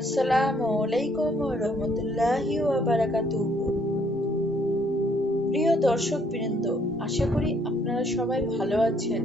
আসসালামু আলাইকুম রহমতুল্লাহি প্রিয় দর্শক বৃন্দ আশা করি আপনারা সবাই ভালো আছেন।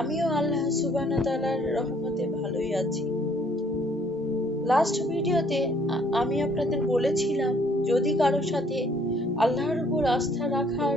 আমিও আল্লাহ সুবহানাহু তাআলার রহমতে ভালোই আছি। লাস্ট ভিডিওতে আমি আপনাদের বলেছিলাম, যদি কারোর সাথে আল্লাহর উপর আস্থা রাখার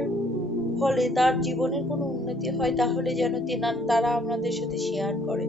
ফলে তার জীবনের কোনো উন্নতি হয়, তাহলে যেন তারা আমাদের সাথে শেয়ার করে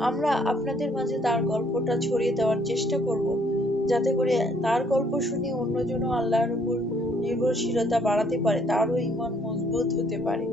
আমরা আপনাদের মাঝে তার গল্পটা ছড়িয়ে দেওয়ার চেষ্টা করব, যাতে করে তার গল্প শুনে অন্যজনও আল্লাহর উপর নির্ভরশীলতা বাড়াতে পারে, তারও ইমান মজবুত হতে পারে।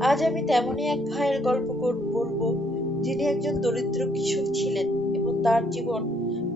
আজ আমি তেমনই এক ভাইয়ের গল্প বলব, যিনি একজন দরিদ্র কৃষক ছিলেন এবং তার জীবন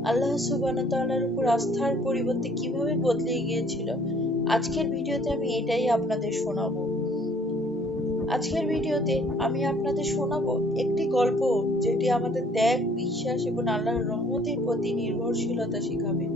আল্লাহ সুবাহর উপর আস্থার পরিবর্তে কীভাবে বদলে গিয়েছিল, আজকের ভিডিওতে আমি এটাই আপনাদের শোনাবো। আজকের ভিডিওতে আমি আপনাদের শোনাবো একটি গল্প যেটি আমাদের ত্যাগ, বিশ্বাস এবং আল্লাহর রহমতের প্রতি নির্ভরশীলতা শেখাবে।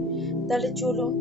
তাহলে চলুন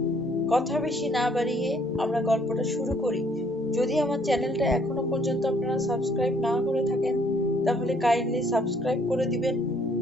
কথা বেশি না বাড়িয়ে আমরা গল্পটা শুরু করি। যদি আমার চ্যানেলটা এখনও পর্যন্ত আপনারা সাবস্ক্রাইব না করে থাকেন, তাহলে কাইন্ডলি সাবস্ক্রাইব করে দিবেন,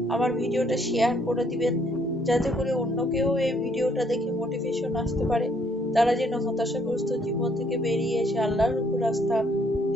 আমার ভিডিওটা শেয়ার করে দিবেন, যাতে করে অন্য কেউ এই ভিডিওটা দেখে মোটিভেশন আসতে পারে। তারা যেন হতাশাগ্রস্ত জীবন থেকে বেরিয়ে এসে আল্লাহর উপর আস্থা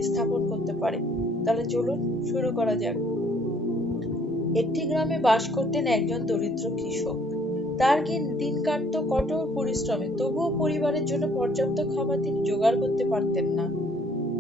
স্থাপন করতে পারে। তাহলে চলুন শুরু করা যাক। একটি গ্রামে বাস করতেন একজন দরিদ্র কৃষক। তার দিন কাটত কঠোর পরিশ্রমে? তবুও পরিবারের জন্য পর্যাপ্ত খাবার তিনি জোগাড় করতে পারতেন না।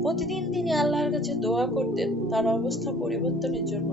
প্রতিদিন তিনি আল্লাহর কাছে দোয়া করতেন, তার অবস্থা পরিবর্তনের জন্য।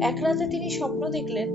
এক রাতে তিনি স্বপ্ন দেখলেন,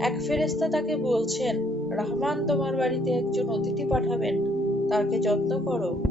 এক ফেরেস্তা তাকে বলছেন, রহমান, তোমার বাড়িতে একজন অতিথি পাঠাবেন, তাকে যত্ন করো।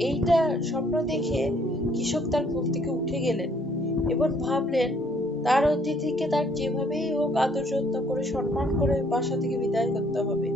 এইটা স্বপ্ন দেখে কৃষক তার ঘুম থেকে উঠে গেলেন এবং ভাবলেন, তার অতিথিকে তার যেভাবেই হোক আদর যত্ন করে সম্মান করে বাসা থেকে বিদায় করতে হবে।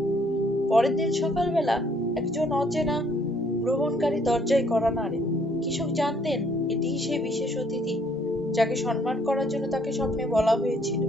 পরের দিন সকালবেলা একজন অচেনা ভ্রমণকারী দরজায় করা নাড়ে। কৃষক জানতেন এটি সেই বিশেষ অতিথি যাকে সম্মান করার জন্য তাকে স্বপ্নে বলা হয়েছিল।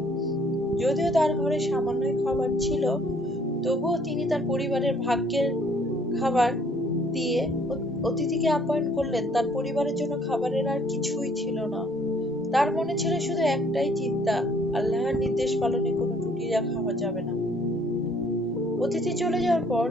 যদিও তার ঘরে সামান্যই খাবার ছিল, তবুও তিনি তার পরিবারের ভাগ্যের খাবার দিয়ে অতিথিকে আপ্যায়ন করলেন। তার পরিবারের জন্য খাবারের আর কিছুই ছিল না। তার মনে ছিল শুধু একটাই চিন্তা, আল্লাহর নির্দেশ পালনে কোনো ত্রুটি রাখা যাবে না। অতিথি চলে যাওয়ার পর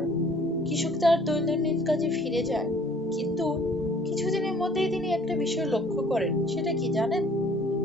কৃষক তার দৈনন্দিন কাজে ফিরে যায়। কিন্তু কিছুদিনের মধ্যেই তিনি একটা বিষয় লক্ষ্য করেন, সেটা কি জানেন?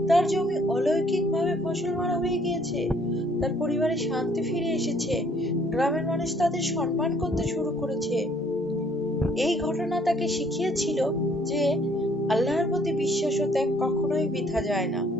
তার জমি অলৌকিকভাবে ফসল মারা হয়ে গিয়েছে। তার পরিবারে শান্তি ফিরে এসেছে। গ্রামের মানুষ তাদের সম্মান করতে শুরু করেছে। এই ঘটনা তাকে শিখিয়েছিল যে আল্লাহর প্রতি বিশ্বাস ত্যাগ কখনোই বৃথা যায় না।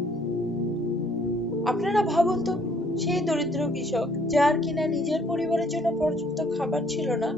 আপনারা ভাবুন তো, সেই দরিদ্র কৃষক, যার কিনা নিজের পরিবারের জন্য পর্যাপ্ত খাবার ছিল না,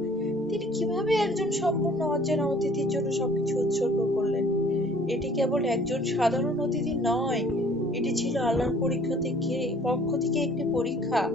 তিনি কীভাবে একজন সম্পূর্ণ অচেনা অতিথির জন্য সবকিছু উৎসর্গ করলেন? এটি কেবল একজন সাধারণ অতিথি নয়, এটি ছিল আল্লাহর পরীক্ষা থেকে পক্ষ থেকে একটি পরীক্ষা।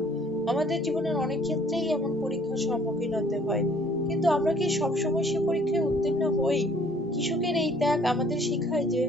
আমাদের জীবনের অনেক ক্ষেত্রেই এমন পরীক্ষার সম্মুখীন হতে হয়। কিন্তু আমরা কি সবসময় সে পরীক্ষায় উত্তীর্ণ হই? কৃষকের এই ত্যাগ আমাদের শেখায় যে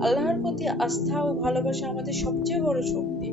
আল্লাহর প্রতি আস্থা ও ভালোবাসা আমাদের সবচেয়ে বড় শক্তি।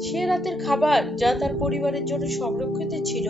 সে রাতের খাবার যা তার পরিবারের জন্য সংরক্ষিত ছিল,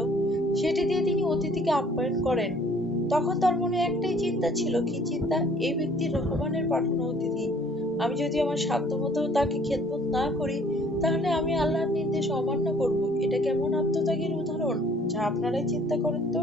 সেটি দিয়ে তিনি অতিথিকে আপ্যায়ন করেন। তখন তার মনে একটাই চিন্তা ছিল কি চিন্তা এই ব্যক্তি রহমানের পাঠানো অতিথি। আমি যদি আমার সাধ্যমতো তাকে খেদমত না করি, তাহলে আমি আল্লাহর নির্দেশ অমান্য করব। এটা কেমন আত্মত্যাগের উদাহরণ? যা আপনারাই চিন্তা করেন তো।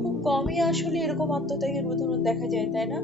খুব কমই আসলে এরকম আত্মত্যাগের উদাহরণ দেখা যায়, তাই না?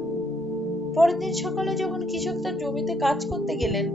পরের দিন সকালে যখন কৃষক তার জমিতে কাজ করতে গেলেন,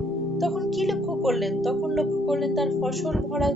তখন কি লক্ষ্য করলেন? তখন লক্ষ্য করলেন তার ফসল ভরা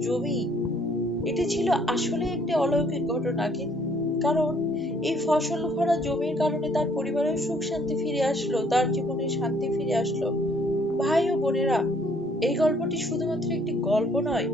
জমি। এটি ছিল আসলে একটি অলৌকিক ঘটনা কারণ এই ফসল ভরা জমির কারণে তার পরিবারের সুখ শান্তি ফিরে আসলো, তার জীবনে শান্তি ফিরে আসলো। ভাই ও বোনেরা এই গল্পটি শুধুমাত্র একটি গল্প নয়,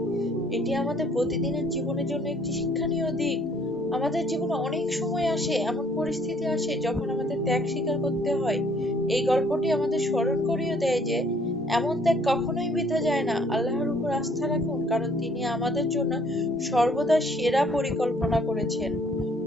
এটি আমাদের প্রতিদিনের জীবনের জন্য একটি শিক্ষণীয় দিক। আমাদের জীবনে অনেক সময় আসে, এমন পরিস্থিতি আসে যখন আমাদের ত্যাগ স্বীকার করতে হয়। এই গল্পটি আমাদের স্মরণ করিয়ে দেয় যে, এমন ত্যাগ কখনোই বৃথা যায় না, আল্লাহর উপর আস্থা রাখুন, কারণ তিনি আমাদের জন্য সর্বদা সেরা পরিকল্পনা করেছেন।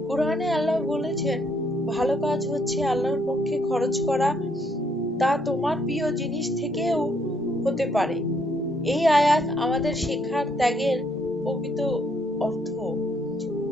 কোরআনে আল্লাহ বলেছেন, ভালো কাজ হচ্ছে আল্লাহর পক্ষে খরচ করা। তা তোমার প্রিয় জিনিস থেকেও হতে পারে। এই আয়াত আমাদের শেখার ত্যাগের প্রকৃত অর্থ।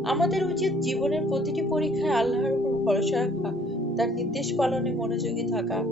আমাদের উচিত জীবনের প্রতিটি পরীক্ষায় আল্লাহর উপর ভরসা রাখা, তার নির্দেশ পালনে মনোযোগী থাকা।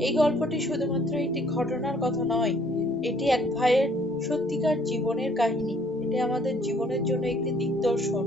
এই গল্পটি শুধুমাত্র একটি ঘটনার কথা নয়, এটি এক ভাইয়ের সত্যিকার জীবনের কাহিনী। এটি আমাদের জীবনের জন্য একটি দিগদর্শন।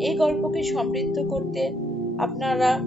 এই গল্পকে সমৃদ্ধ করতে আপনারা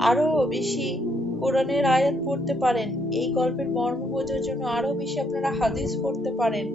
আরও বেশি কোরআনের আয়াত পড়তে পারেন। এই গল্পের মর্ম বোঝার জন্য আরও বেশি আপনারা হাদিস পড়তে পারেন।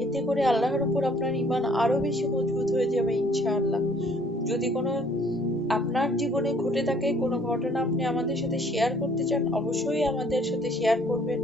এতে করে আল্লাহর উপর আপনার ইমান আরও বেশি মজবুত হয়ে যাবে, ইনশাআল্লাহ। যদি কোনো আপনার জীবনে ঘটে থাকে, কোনো ঘটনা আপনি আমাদের সাথে শেয়ার করতে চান, অবশ্যই আমাদের সাথে শেয়ার করবেন।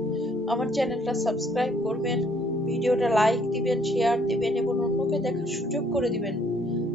আমার চ্যানেলটা সাবস্ক্রাইব করবেন, ভিডিওটা লাইক দিবেন, শেয়ার দিবেন এবং অন্যকে দেখার সুযোগ করে দিবেন।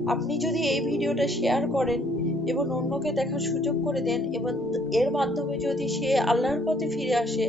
আপনি যদি এই ভিডিওটা শেয়ার করেন এবং অন্যকে দেখার সুযোগ করে দেন এবং এর মাধ্যমে যদি সে আল্লাহর পথে ফিরে আসে,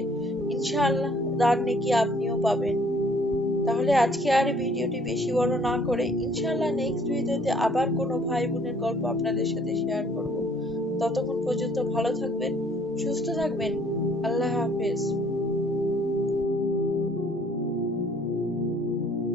ইনশাআল্লাহ তার নেকি আপনিও পাবেন। তাহলে আজকে আর ভিডিওটি বেশি বড় না করে ইনশাআল্লাহ নেক্সট ভিডিওতে আবার কোনো ভাই বোনের গল্প আপনাদের সাথে শেয়ার করব। ততক্ষণ পর্যন্ত ভালো থাকবেন, সুস্থ থাকবেন, আল্লাহ হাফেজ।